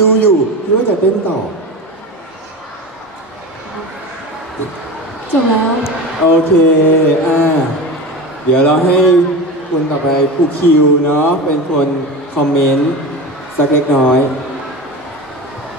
ดูอยู่คิดว่าจะเต้นต่อ จบแล้ว โอเค อ่า เดี๋ยวเราให้คุณต่อไปครูคิวเนาะ เป็นคนคอมเมนต์สักเล็กน้อย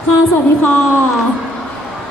ค่ะ สวัสดีค่ะ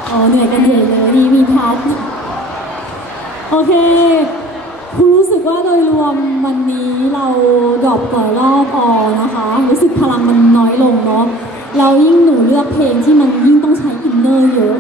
อ๋อเหนื่อยกันเหนื่อยเลยดีมีพัดโอเค คุณรู้สึกว่าโดยรวมวันนี้เราdrop กว่ารอบออนะคะ รู้สึกพลังมันน้อยลงเนาะ เรายิ่งหนูเลือกเพลงที่มันยิ่งต้องใช้ inner เยอะ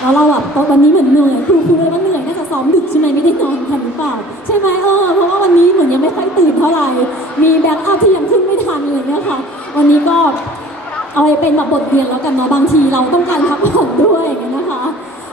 แล้วเราแบบวันนี้เหมือนเหนื่อยครูครูเลยว่าเหนื่อยน่าจะซ้อมดึกใช่ไหมไม่ได้นอนกันหรือเปล่าใช่ไหมเออเพราะว่าวันนี้เหมือนยังไม่ค่อยตื่นเท่าไหร่มี backup ที่ยังขึ้นไม่ทันเลยเนี่ยค่ะวันนี้ก็เอาไปเป็นแบบบทเรียนแล้วกันเนาะบางทีเราต้องการพักผ่อนด้วยนะคะ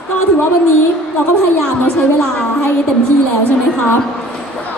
ก็ถือว่าวันนี้เราก็พยายามเราใช้เวลาให้เต็มที่แล้วใช่ไหมคะ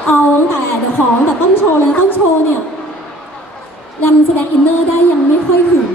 เอาตั้งแต่เดี๋ยวของแต่ต้นโชว์เลยต้นโชว์เนี่ยยังแสดง inner ได้ยังไม่ค่อยถึง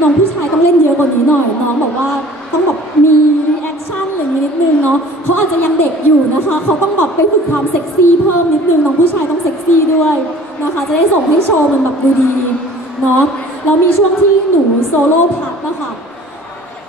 น้องผู้ชาย ต้องเล่นเยอะกว่านี้หน่อยน้องบอกว่าต้องแบบมี reaction อะไรอย่างนี้นิดนึงเนาะเขาอาจจะยังเด็กอยู่นะคะ เขาต้องแบบไปฝึกความเซ็กซี่เพิ่มนิดนึงน้องผู้ชายต้องเซ็กซี่ด้วยนะคะ จะได้ส่งให้โชว์มันแบบดูดีเนาะแล้วมีช่วงที่หนูโซโล่พัดนะคะ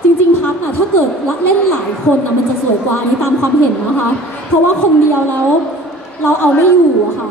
จริงๆพัดน่ะถ้าเกิดเล่นหลายคนนะมันจะสวยกว่านี้ตามความเห็นนะคะ เพราะว่าคนเดียวแล้วเราเอาไม่อยู่อะค่ะ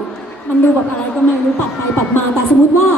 มันดูแบบอะไรก็ไม่รู้ปัดไปปัดมาแต่สมมติว่า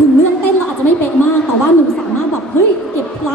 ถึงเรื่องเต้นเรา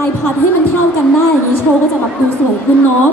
ายพัดให้มันเท่ากันได้อย่างนี้โชว์ก็จะแบบดูสวยขึ้นเนาะ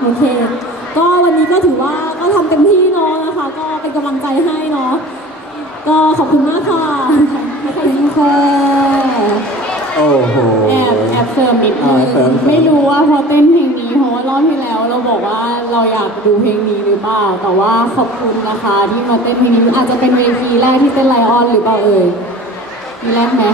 โอเค ก็วันนี้ก็ถือว่าก็ทำเต็มที่เนาะนะคะ ก็เป็นกำลังใจให้เนาะก็ขอบคุณมากค่ะขอบคุณค่ะโอ้โหแอบแอบเสริมนิดนึอ่างเสริมไม่รู้ว่าพอเต้นเพลงนี้เพราะว่ารอบที่แล้ว เราบอกว่าเราอยากดูเพลงนี้หรือเปล่า แต่ว่าขอบคุณนะคะที่มาเต้นเพลงนี้อาจจะเป็นเวทีแรกที่เต้นไลออนหรือเปล่าเอ่ยมีแรกไหม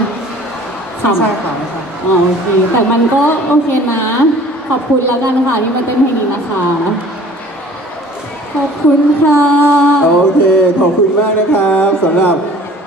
ขำใช่ค่ะไม่ใช่ อ๋อโอเค แต่มันก็โอเคนะ ขอบคุณแล้วกันค่ะที่มาเต้นเพลงนี้นะคะ ขอบคุณค่ะ โอเค ขอบคุณมากนะครับสำหรับ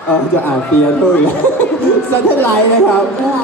เอ่อจะอ่านเตียนด้วยแล้วสัทไลท์นะครับอะไร